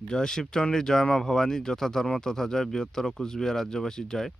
জয় শিবচণ্ডী জয় মা ভবানী, যথা ধর্ম তথা জয়। বৃহত্তর কুচবিহার রাজ্যবাসী জয়।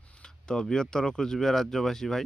তো বৃহত্তর কুচবিহার রাজ্যবাসী ভাই,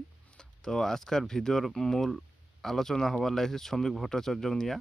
তো আজকের ভিডিওর মূল আলোচনা হবার লাগছে শ্রমিক ভট্টাচার্য নিয়ে।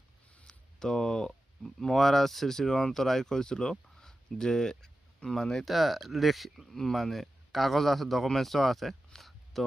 তো মহারাজ শ্রী শ্রী অনন্ত রায় করেছিল যে মানে এটা লেখ মানে কাগজ আছে ডকুমেন্টসও আছে। তো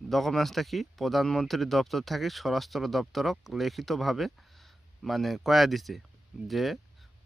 ডকুমেন্টসটা কি? প্রধানমন্ত্রী দপ্তর থাকি, স্বরাষ্ট্র দপ্তরক লিখিতভাবে মানে কয়া দিছে যে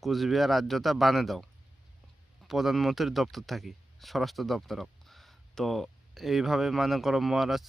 কুচবিহার রাজ্যটা বানে দাও। প্রধানমন্ত্রীর দপ্তর থাকি, স্বরাষ্ট্র দপ্তরক তো এইভাবে মনে করো মহারাজ,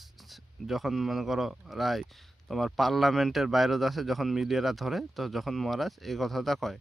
যখন মনে করো রায় তোমার পার্লামেন্টের বাইরে আছে যখন মিডিয়ারা ধরে, তো যখন মহারাজ এই কথাটা কয়,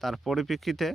তার পরিপ্রেক্ষিতে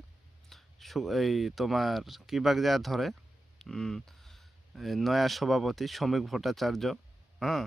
এই তোমার কিবাগ যা ধরে নয়া সভাপতি শ্রমিক ভট্টাচার্য হ্যাঁ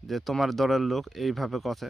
যে তোমার দলের লোক এইভাবে কথে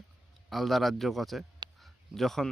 আলাদা রাজ্য কথে যখন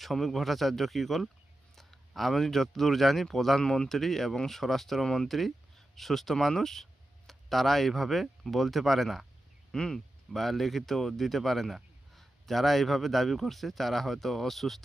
শ্রমিক ভট্টাচার্য কী করল? আমি যতদূর জানি প্রধানমন্ত্রী এবং স্বরাষ্ট্রমন্ত্রী সুস্থ মানুষ, তারা এইভাবে বলতে পারে না, হুম, বা লিখিত দিতে পারে না। যারা এইভাবে দাবি করছে, তারা হয়তো অসুস্থ।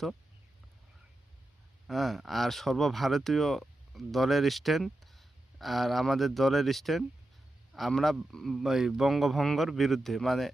হ্যাঁ আর সর্বভারতীয় দলের স্ট্যান্ড, আর আমাদের দলের স্ট্যান্ড, আমরা বঙ্গভঙ্গর বিরুদ্ধে মানে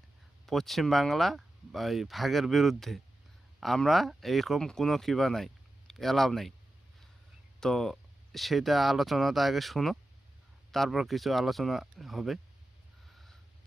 পশ্চিম বাংলা বা এই ভাগের বিরুদ্ধে। আমরা এইরকম কোনো কিবা নাই এলাও নাই। তো সেইটা আলোচনাটা আগে শুনো তারপর কিছু আলোচনা হবে।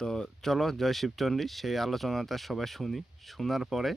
তো চলো জয় শিবচণ্ডী সেই আলোচনাটা সবাই শুনি। শোনার পরে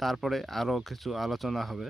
তারপরে আরও কিছু আলোচনা হবে।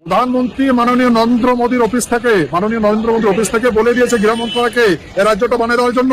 প্রধানমন্ত্রী মাননীয় নরেন্দ্র মোদীর অফিস থেকে মাননীয় নরেন্দ্র মোদীর অফিস থেকে বলে দিয়েছে গৃহ মন্ত্রণালয়কে এ রাজ্যটা বানিয়ে দেওয়ার জন্য।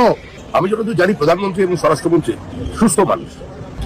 আমি যতদূর জানি প্রধানমন্ত্রী এবং স্বরাষ্ট্রমন্ত্রী সুস্থ মানুষ।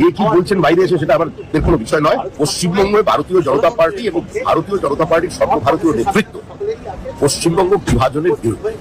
কে কি বলছেন, বাইরে এসে সেটা আমাদের কোনো বিষয় নয়। পশ্চিমবঙ্গে ভারতীয় জনতা পার্টি এবং ভারতীয় জনতা পার্টির সর্বভারতীয় নেতৃত্ব পশ্চিমবঙ্গ বিভাজনের বিরুদ্ধে।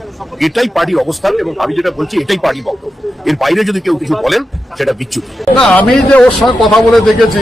এটাই পার্টির অবস্থান এবং আমি যেটা বলছি, এটাই পার্টি বক্তব্য। এর বাইরে যদি কেউ কিছু বলেন, সেটা বিচ্যুতি। না, আমি যে ওর সঙ্গে কথা বলে দেখেছি,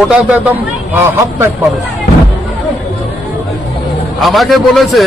ওটা তো একদম হাফ প্যাক মানুষ। আমাকে বলেছে,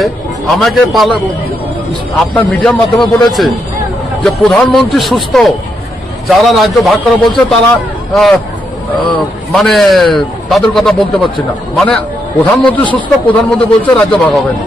আমাকে আপনার মিডিয়ার মাধ্যমে বলেছে যে প্রধানমন্ত্রী সুস্থ। যারা রাজ্য ভাগ করে বলছে তারা মানে তাদের কথা বলতে পারছি না। মানে প্রধানমন্ত্রী সুস্থ প্রধানমন্ত্রী বলছে রাজ্য ভাগ হবে না।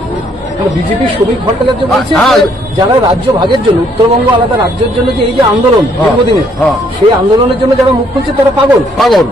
বিজেপির শ্রমিক ভট্টাচার্য বলছে হ্যাঁ। যারা রাজ্য ভাগের জন্য উত্তরবঙ্গ আলাদা রাজ্যের জন্য যে এই যে আন্দোলন হ্যাঁ, দীর্ঘদিনের হ্যাঁ। সেই আন্দোলনের জন্য যারা মুখ খুলছে তারা পাগল। পাগল।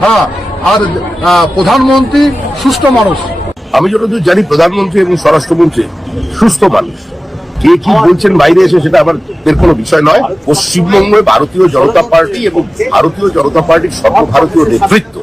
হ্যাঁ। আর আহ, প্রধানমন্ত্রী সুস্থ মানুষ। আমি যতদূর জানি প্রধানমন্ত্রী এবং স্বরাষ্ট্রমন্ত্রী সুস্থ মানুষ। কে কি বলছেন বাইরে এসে সেটা আমাদের কোনো বিষয় নয়। পশ্চিমবঙ্গে ভারতীয় জনতা পার্টি এবং ভারতীয় জনতা পার্টির সর্বভারতীয় নেতৃত্ব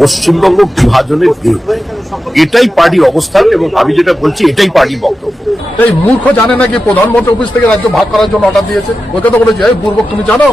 পশ্চিমবঙ্গ বিভাজনের বিরুদ্ধে এটাই পার্টির অবস্থান এবং আমি যেটা বলছি এটাই পার্টির বক্তব্য। এই মূর্খ জানে নাকি প্রধানমন্ত্রী অফিস থেকে রাজ্য ভাগ করার জন্য অর্ডার দিয়েছে। ওকে তো বলেছে এই বুর্বক তুমি জানো?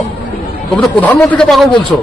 তুমি তো প্রধানমন্ত্রীকে পাগল বলছো।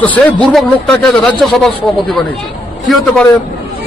তো সেই বুর্বক লোকটাকে রাজ্যসভার সভাপতি বানিয়েছে। কি হতে পারে?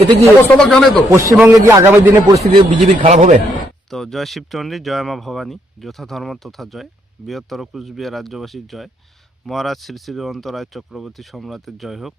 এতে কি জানে তো। পশ্চিমবঙ্গে কি আগামী দিনে পরিস্থিতি বিজেপির খারাপ হবে? তো জয় শিবচণ্ডী জয় মা ভবানী, যথা ধর্ম তথা জয়। বৃহত্তর কুচবিহার রাজ্যবাসীর জয়। মহারাজ শ্রী শ্রী অন্তরায় চক্রবর্তী সম্রাটের জয় হোক।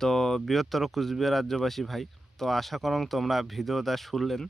তো বৃহত্তর কুচবিহার রাজ্যবাসী ভাই, তো আশা করং তোমরা ভিডিওটা শুনলেন।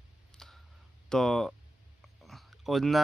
তো অন্য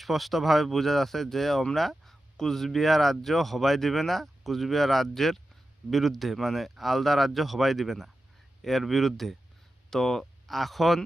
স্পষ্টভাবে বোঝা যাচ্ছে যে আমরা কুচবিহার রাজ্য হবাই দিবে না, কুচবিহার রাজ্যের বিরুদ্ধে মানে আলাদা রাজ্য হবাই দিবে না, এর বিরুদ্ধে। তো এখন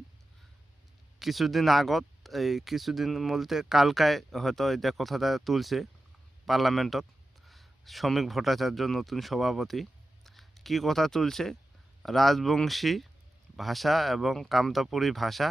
কিছুদিন আগত, এই কিছুদিন বলতে কালকায় হয়তো এটা কথাটা তুলছে পার্লামেন্টত, শ্রমিক ভট্টাচার্য নতুন সভাপতি, কি কথা তুলছে? রাজবংশী ভাষা এবং কামতাপুরী ভাষা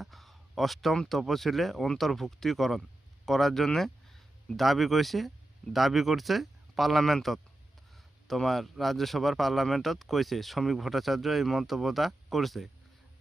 অষ্টম তপশিলে অন্তর্ভুক্তিকরণ করার জন্যে দাবি কইছে, দাবি করছে পার্লামেন্টত। তোমার রাজ্যসভার পার্লামেন্টত কইছে, শ্রমিক ভট্টাচার্য এই মন্তব্যটা করছে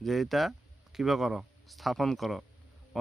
যে এটা কিবা করো? স্থাপন করো।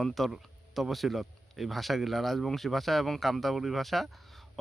অন্তর তপশিলত। এই ভাষাগুলা রাজবংশী ভাষা এবং কামতাপুরী ভাষা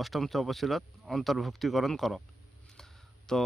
অষ্টম তপশিলত অন্তর্ভুক্তিকরণ করো। তো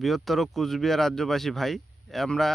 বৃহত্তর কুচবিহার রাজ্যবাসী ভাই, আমরা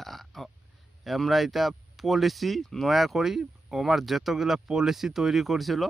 আমরা এটা পলিসি নয়া করি। আমার যতগুলা পলিসি তৈরি করেছিল,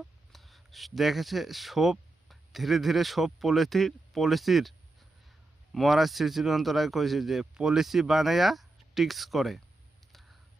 দেখেছে সব, ধীরে ধীরে সব পলিসি পলিসির মহারাজ শ্রী শ্রীমন্ত রায় কয়েছে যে, পলিসি বানাইয়া টিক্স করে।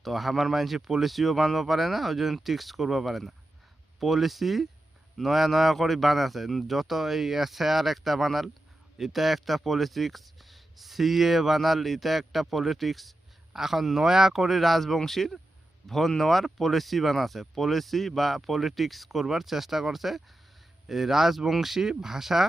তো আমার মানুষ পলিসিও বানবো পারে না, ওই জন্য টিক্স করব পারে না। পলিসি নয়া নয়া করে বানাছে, যত এই এসআর একটা বানাল, এটা একটা পলিসি সিএ বানাল, এটা একটা পলিটিক্স। এখন নয়া করে রাজবংশীর ভোট নেওয়ার পলিসি বানাছে, পলিসি বা পলিটিক্স করবার চেষ্টা করছে। এই রাজবংশী ভাষা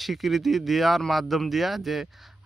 স্বীকৃতি দেওয়ার মাধ্যম দিয়া যে,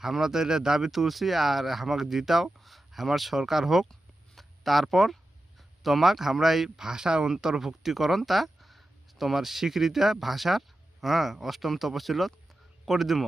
আমরা তো এটা দাবি তুলছি আর আমাকে জিতাও, আমার সরকার হোক। তারপর তোমাক আমরা এই ভাষা অন্তর্ভুক্তিকরণ তা তোমার স্বীকৃতি ভাষার হ্যাঁ অষ্টম তপশিলত করে দিব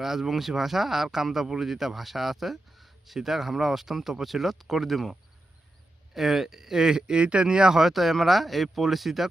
রাজবংশী ভাষা আর কামতাপুরি যেটা ভাষা আছে, সেটা আমরা অষ্টম তপশিলত করে দিব এইটা নিয়ে হয়তো আমরা এই পলিসিটা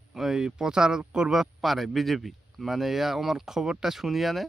প্রচার করবা পারে বিজেপি। মানে ইয়া আমার খবরটা শুনিয়া নে,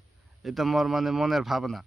এটা মোর মানে মনের ভাবনা।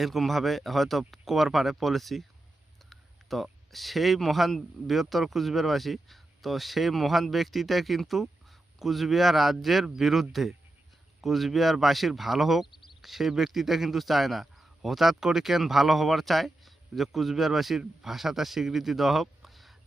এরকমভাবে হয়তো কবার পারে পলিসি। সেই মহান বৃহত্তর কুচবিহারবাসী, তো সেই মহান ব্যক্তিটা কিন্তু কুচবিহার রাজ্যের বিরুদ্ধে, কুচবিহারবাসীর ভালো হোক, সেই ব্যক্তিটা কিন্তু চায় না। হঠাৎ করে কেন ভালো হবার চায়? যে কুচবিহারবাসীর ভাষাটা স্বীকৃতি দেওয়া হোক,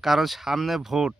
কারণ সামনে vote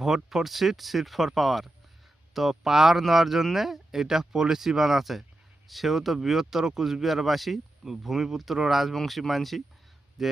vote for seat seat for power. তো পাওয়ার নেওয়ার জন্যে এটা পলিসি বানাচ্ছে। সেও তো বৃহত্তর কুচবিহারবাসী, ভূমিপুত্র রাজবংশী মানসি, যে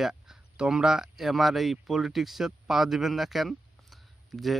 তোমরা আমার এই পলিটিক্সে পা দিবেন না কেন? যে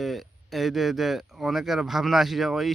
এই যে অনেকের ভাবনা আসি যে ওই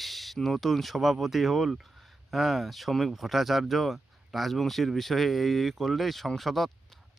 নতুন সভাপতি হল। হ্যাঁ শ্রমিক ভট্টাচার্য রাজবংশীর বিষয়ে এই এই করলেই সংসদত।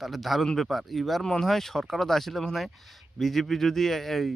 তাহলে দারুণ ব্যাপার। এবার মনে হয় সরকারও আসলে মনে হয় বিজেপি যদি এই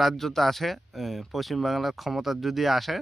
রাজ্যতে আসে পশ্চিমবাংলার ক্ষমতা যদি আসে,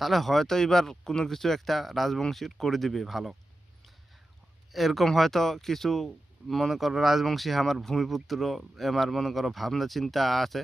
তাহলে হয়তো এবার কোনো কিছু একটা রাজবংশীর করে দিবে ভালো। এরকম হয়তো কিছু মনে করো রাজবংশী, আমার ভূমিপুত্র, আমার মনে করো ভাবনা চিন্তা আছে।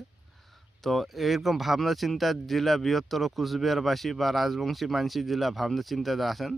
তো এইরকম ভাবনা চিন্তা জেলা বৃহত্তর কুচবিহারবাসী বা রাজবংশী মানসি জেলা ভাবনা চিন্তাতে আছেন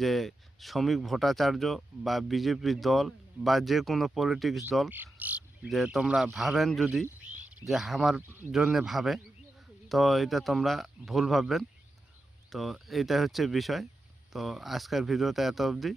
যে শ্রমিক ভট্টাচার্য বা বিজেপি দল বা যে কোনো পলিটিক্স দল, যে তোমরা ভাবেন যদি যে আমার জন্যে ভাবে, তো এটা তোমরা ভুল ভাববেন। তো এইটাই হচ্ছে বিষয়। তো আজকের ভিডিওটা এত অবধি।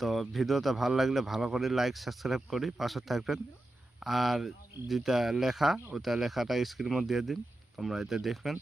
তো ভিডিওটা ভালো লাগলে ভালো করে লাইক সাবস্ক্রাইব করি পাশে থাকবেন। আর যেটা লেখা, ওটা লেখাটা স্ক্রিনের দিয়ে দিন, তোমরা এটা দেখবেন।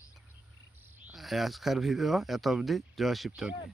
আজকের ভিডিও এত অবধি, জয় শিবচন্ডী